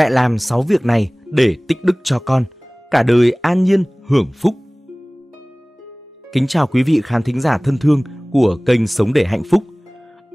Mẹ làm sáu việc này để tích đức cho con, cả đời an nhiên hưởng phúc. Kính chào quý vị khán thính giả thân thương của kênh Sống để hạnh phúc.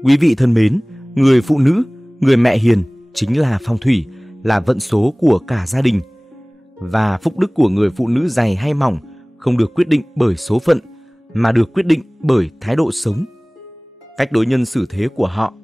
Quý vị thân mến, người phụ nữ, người mẹ hiền chính là phong thủy, là vận số của cả gia đình. Và phúc đức của người phụ nữ dày hay mỏng không được quyết định bởi số phận, mà được quyết định bởi thái độ sống. Cách đối nhân xử thế của họ.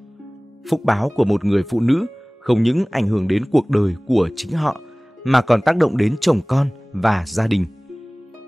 Phúc báo của một người phụ nữ không những ảnh hưởng đến cuộc đời của chính họ, mà còn tác động đến chồng con và gia đình.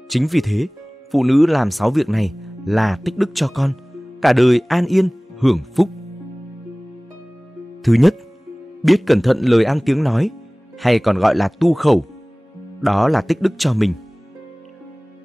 Chính vì thế, phụ nữ làm sáu việc này là tích đức cho con, cả đời an yên, hưởng phúc. Thứ nhất, biết cẩn thận lời ăn tiếng nói, hay còn gọi là tu khẩu. Đó là tích đức cho mình.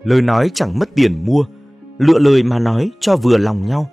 Lời nói chẳng mất tiền mua, lựa lời mà nói cho vừa lòng nhau.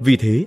Vì thế,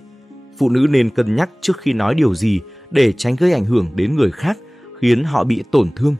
phụ nữ nên cân nhắc trước khi nói điều gì để tránh gây ảnh hưởng đến người khác, khiến họ bị tổn thương.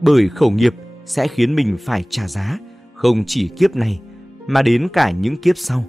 Bởi khẩu nghiệp sẽ khiến mình phải trả giá, không chỉ kiếp này mà đến cả những kiếp sau.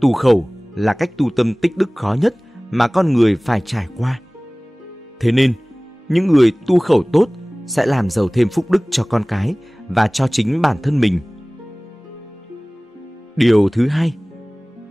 Tu khẩu là cách tu tâm tích đức khó nhất mà con người phải trải qua. Thế nên, những người tu khẩu tốt sẽ làm giàu thêm phúc đức cho con cái và cho chính bản thân mình. Điều thứ hai,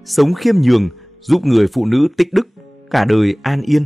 sống khiêm nhường giúp người phụ nữ tích đức cả đời an yên.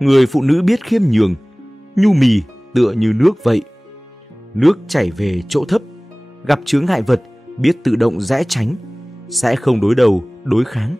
Người phụ nữ biết khiêm nhường, nhu mì tựa như nước vậy. Nước chảy về chỗ thấp, gặp chướng ngại vật biết tự động rẽ tránh, sẽ không đối đầu, đối kháng.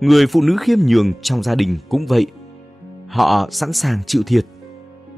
Người phụ nữ khiêm nhường trong gia đình cũng vậy. Họ sẵn sàng chịu thiệt,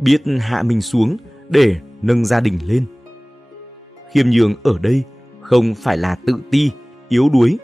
biết hạ mình xuống để nâng gia đình lên. Khiêm nhường ở đây không phải là tự ti, yếu đuối,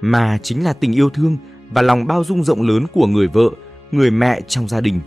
mà chính là tình yêu thương và lòng bao dung rộng lớn của người vợ, người mẹ trong gia đình.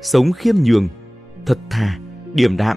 Sống khiêm nhường, thật thà, điềm đạm,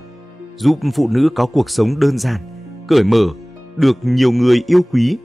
giúp phụ nữ có cuộc sống đơn giản, cởi mở, được nhiều người yêu quý.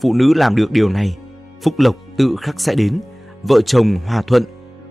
Phụ nữ làm được điều này, phúc lộc tự khắc sẽ đến, vợ chồng hòa thuận,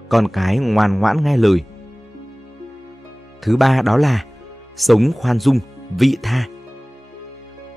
con cái ngoan ngoãn nghe lời. Thứ ba đó là sống khoan dung, vị tha.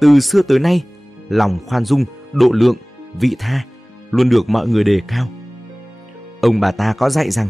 Từ xưa tới nay, lòng khoan dung, độ lượng, vị tha luôn được mọi người đề cao. Ông bà ta có dạy rằng,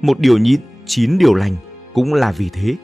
một điều nhịn, chín điều lành cũng là vì thế.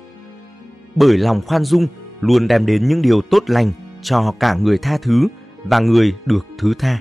Bởi lòng khoan dung luôn đem đến những điều tốt lành cho cả người tha thứ và người được thứ tha.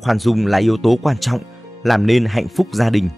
Khoan dung là yếu tố quan trọng làm nên hạnh phúc gia đình.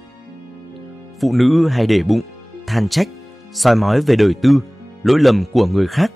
Phụ nữ hay để bụng, than trách, soi mói về đời tư, lỗi lầm của người khác,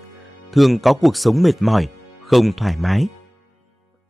thường có cuộc sống mệt mỏi, không thoải mái.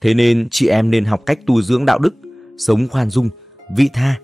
Thế nên chị em nên học cách tu dưỡng đạo đức, sống khoan dung, vị tha,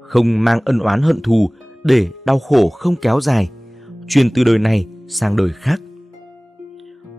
không mang ân oán hận thù để đau khổ không kéo dài, truyền từ đời này sang đời khác.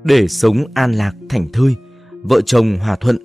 Để sống an lạc thảnh thơi, vợ chồng hòa thuận,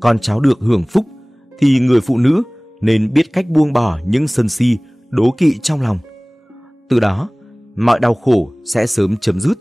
con cháu được hưởng phúc, thì người phụ nữ nên biết cách buông bỏ những sân si, đố kỵ trong lòng. Từ đó, mọi đau khổ sẽ sớm chấm dứt.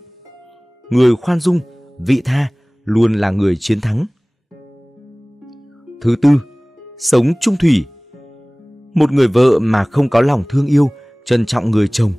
Người khoan dung, vị tha luôn là người chiến thắng. Thứ tư, sống trung thủy. Một người vợ mà không có lòng thương yêu, trân trọng người chồng,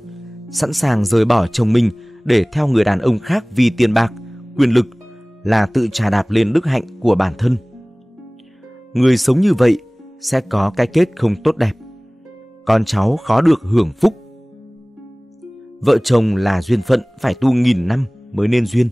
sẵn sàng rời bỏ chồng mình để theo người đàn ông khác vì tiền bạc, quyền lực là tự trà đạp lên đức hạnh của bản thân. Người sống như vậy sẽ có cái kết không tốt đẹp. Con cháu khó được hưởng phúc. Vợ chồng là duyên phận phải tu nghìn năm mới nên duyên.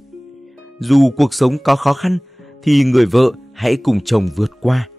Dù cuộc sống có khó khăn thì người vợ hãy cùng chồng vượt qua.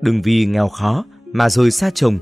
Đừng vì nghèo khó mà rời xa chồng.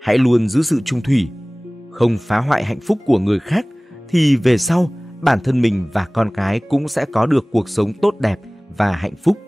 Hãy luôn giữ sự trung thủy, không phá hoại hạnh phúc của người khác thì về sau bản thân mình và con cái cũng sẽ có được cuộc sống tốt đẹp và hạnh phúc.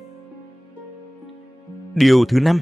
Điều thứ năm,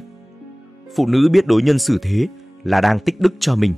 phụ nữ biết đối nhân xử thế là đang tích đức cho mình.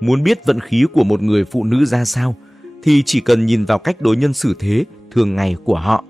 Muốn biết vận khí của một người phụ nữ ra sao thì chỉ cần nhìn vào cách đối nhân xử thế thường ngày của họ.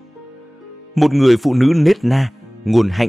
Một người phụ nữ nết na, nguồn hạnh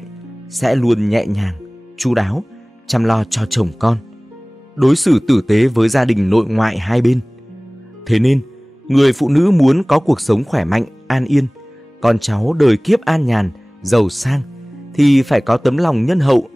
sẽ luôn nhẹ nhàng, chu đáo, chăm lo cho chồng con, đối xử tử tế với gia đình nội ngoại hai bên. Thế nên, người phụ nữ muốn có cuộc sống khỏe mạnh, an yên, con cháu đời kiếp an nhàn, giàu sang thì phải có tấm lòng nhân hậu,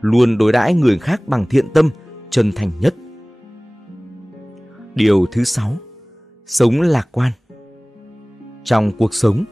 luôn đối đãi người khác bằng thiện tâm, chân thành nhất. Điều thứ sáu, sống lạc quan. Trong cuộc sống,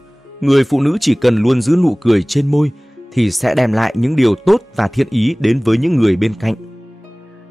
người phụ nữ chỉ cần luôn giữ nụ cười trên môi thì sẽ đem lại những điều tốt và thiện ý đến với những người bên cạnh.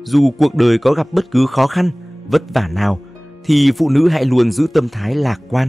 Dù cuộc đời có gặp bất cứ khó khăn, vất vả nào thì phụ nữ hãy luôn giữ tâm thái lạc quan,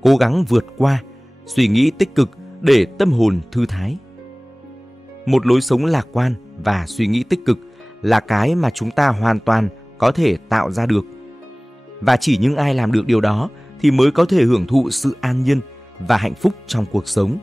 cố gắng vượt qua, suy nghĩ tích cực để tâm hồn thư thái. Một lối sống lạc quan và suy nghĩ tích cực là cái mà chúng ta hoàn toàn có thể tạo ra được. Và chỉ những ai làm được điều đó thì mới có thể hưởng thụ sự an nhiên và hạnh phúc trong cuộc sống.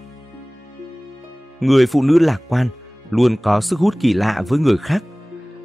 Người phụ nữ lạc quan luôn có sức hút kỳ lạ với người khác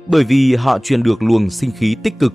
bởi vì họ truyền được luồng sinh khí tích cực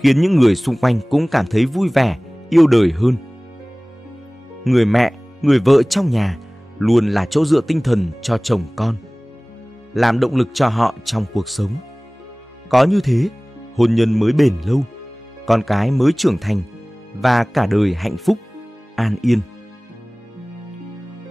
khiến những người xung quanh cũng cảm thấy vui vẻ, yêu đời hơn. Người mẹ, người vợ trong nhà luôn là chỗ dựa tinh thần cho chồng con, làm động lực cho họ trong cuộc sống. Có như thế, hôn nhân mới bền lâu, con cái mới trưởng thành và cả đời hạnh phúc, an yên.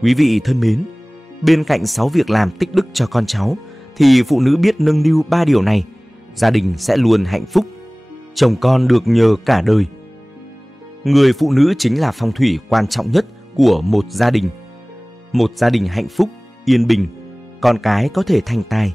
Quý vị thân mến, bên cạnh 6 việc làm tích đức cho con cháu thì phụ nữ biết nâng niu ba điều này, gia đình sẽ luôn hạnh phúc, chồng con được nhờ cả đời. Người phụ nữ chính là phong thủy quan trọng nhất của một gia đình. Một gia đình hạnh phúc, yên bình, con cái có thể thành tài,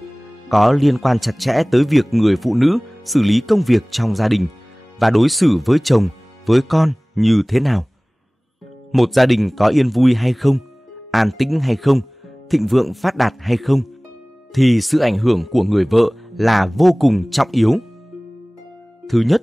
có liên quan chặt chẽ tới việc người phụ nữ xử lý công việc trong gia đình và đối xử với chồng, với con như thế nào. Một gia đình có yên vui hay không, an tĩnh hay không, thịnh vượng phát đạt hay không, thì sự ảnh hưởng của người vợ là vô cùng trọng yếu. Thứ nhất,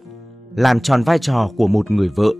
làm tròn vai trò của một người vợ.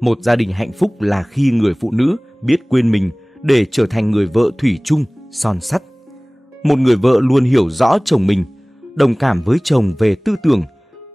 Một gia đình hạnh phúc là khi người phụ nữ biết quên mình để trở thành người vợ thủy chung, son sắt. Một người vợ luôn hiểu rõ chồng mình, đồng cảm với chồng về tư tưởng,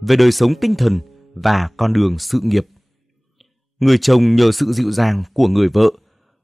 về đời sống tinh thần và con đường sự nghiệp. Người chồng nhờ sự dịu dàng của người vợ,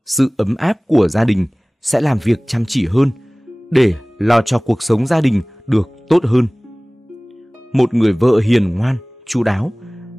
sự ấm áp của gia đình sẽ làm việc chăm chỉ hơn để lo cho cuộc sống gia đình được tốt hơn. Một người vợ hiền ngoan, chu đáo,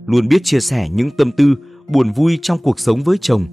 luôn biết chia sẻ những tâm tư, buồn vui trong cuộc sống với chồng,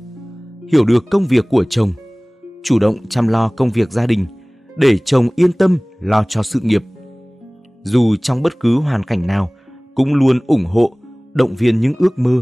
hiểu được công việc của chồng, chủ động chăm lo công việc gia đình để chồng yên tâm lo cho sự nghiệp. Dù trong bất cứ hoàn cảnh nào, cũng luôn ủng hộ, động viên những ước mơ,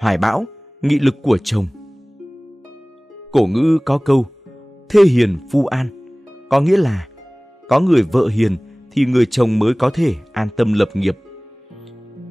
hoài bão, nghị lực của chồng. Cổ ngữ có câu, thê hiền phu an, có nghĩa là có người vợ hiền thì người chồng mới có thể an tâm lập nghiệp.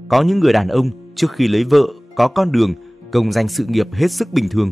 Có những người đàn ông trước khi lấy vợ có con đường công danh sự nghiệp hết sức bình thường.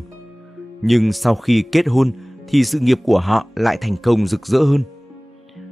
Nhưng sau khi kết hôn thì sự nghiệp của họ lại thành công rực rỡ hơn.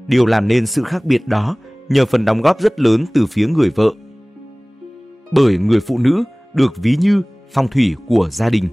Điều làm nên sự khác biệt đó nhờ phần đóng góp rất lớn từ phía người vợ. Bởi người phụ nữ được ví như phong thủy của gia đình.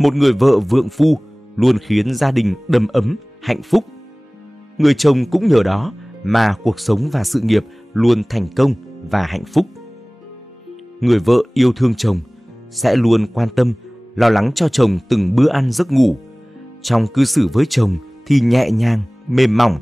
Một người vợ vượng phu luôn khiến gia đình đầm ấm, hạnh phúc. Người chồng cũng nhờ đó mà cuộc sống và sự nghiệp luôn thành công và hạnh phúc. Người vợ yêu thương chồng sẽ luôn quan tâm, lo lắng cho chồng từng bữa ăn giấc ngủ. Trong cư xử với chồng thì nhẹ nhàng, mềm mỏng,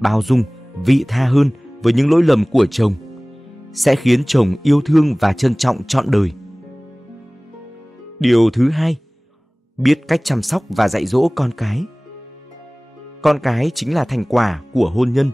bao dung, vị tha hơn với những lỗi lầm của chồng sẽ khiến chồng yêu thương và trân trọng trọn đời. Điều thứ hai, biết cách chăm sóc và dạy dỗ con cái. Con cái chính là thành quả của hôn nhân,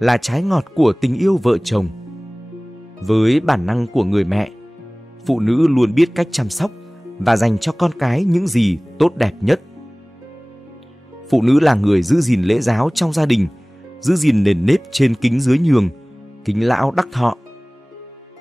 là trái ngọt của tình yêu vợ chồng. Với bản năng của người mẹ, phụ nữ luôn biết cách chăm sóc và dành cho con cái những gì tốt đẹp nhất. Phụ nữ là người giữ gìn lễ giáo trong gia đình, giữ gìn nền nếp trên kính dưới nhường, kính lão đắc thọ.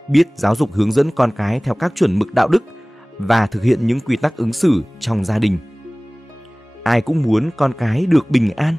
Biết giáo dục hướng dẫn con cái theo các chuẩn mực đạo đức và thực hiện những quy tắc ứng xử trong gia đình. Ai cũng muốn con cái được bình an.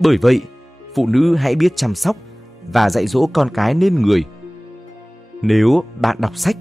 Bởi vậy, phụ nữ hãy biết chăm sóc và dạy dỗ con cái nên người. Nếu bạn đọc sách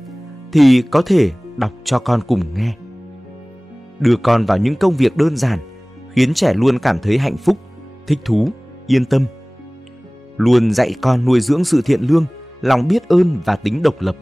thì có thể đọc cho con cùng nghe. Đưa con vào những công việc đơn giản khiến trẻ luôn cảm thấy hạnh phúc, thích thú, yên tâm. Luôn dạy con nuôi dưỡng sự thiện lương, lòng biết ơn và tính độc lập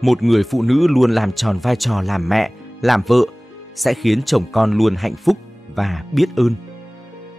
một người phụ nữ luôn làm tròn vai trò làm mẹ, làm vợ sẽ khiến chồng con luôn hạnh phúc và biết ơn.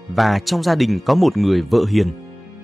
Và trong gia đình có một người vợ hiền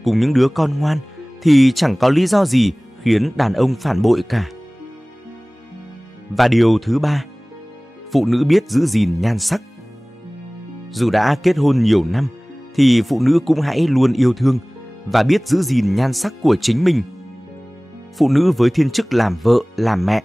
cùng những đứa con ngoan thì chẳng có lý do gì khiến đàn ông phản bội cả. Và điều thứ ba, phụ nữ biết giữ gìn nhan sắc. Dù đã kết hôn nhiều năm thì phụ nữ cũng hãy luôn yêu thương và biết giữ gìn nhan sắc của chính mình phụ nữ với thiên chức làm vợ, làm mẹ,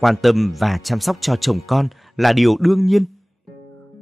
quan tâm và chăm sóc cho chồng con là điều đương nhiên.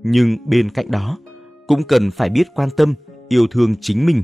Nhưng bên cạnh đó, cũng cần phải biết quan tâm, yêu thương chính mình.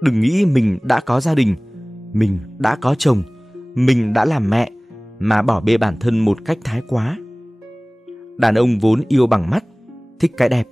Đừng nghĩ mình đã có gia đình, mình đã có chồng, mình đã làm mẹ mà bỏ bê bản thân một cách thái quá. Đàn ông vốn yêu bằng mắt, thích cái đẹp.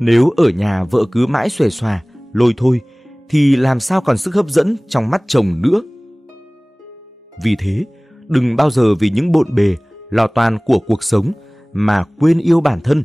Nếu ở nhà vợ cứ mãi xuề xòa, lôi thôi, thì làm sao còn sức hấp dẫn trong mắt chồng nữa. Vì thế, đừng bao giờ vì những bộn bề, lo toan của cuộc sống mà quên yêu bản thân,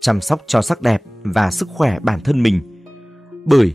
chăm sóc cho sắc đẹp và sức khỏe bản thân mình. Bởi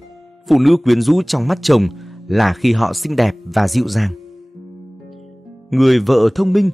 phụ nữ quyến rũ trong mắt chồng là khi họ xinh đẹp và dịu dàng. Người vợ thông minh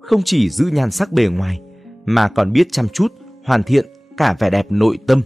không chỉ giữ nhan sắc bề ngoài mà còn biết chăm chút, hoàn thiện cả vẻ đẹp nội tâm.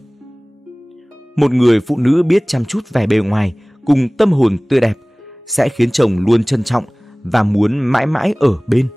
Một người phụ nữ biết chăm chút vẻ bề ngoài cùng tâm hồn tươi đẹp sẽ khiến chồng luôn trân trọng và muốn mãi mãi ở bên.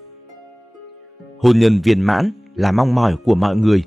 Hôn nhân viên mãn là mong mỏi của mọi người.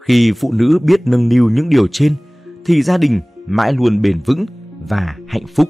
Khi phụ nữ biết nâng niu những điều trên, thì gia đình mãi luôn bền vững và hạnh phúc.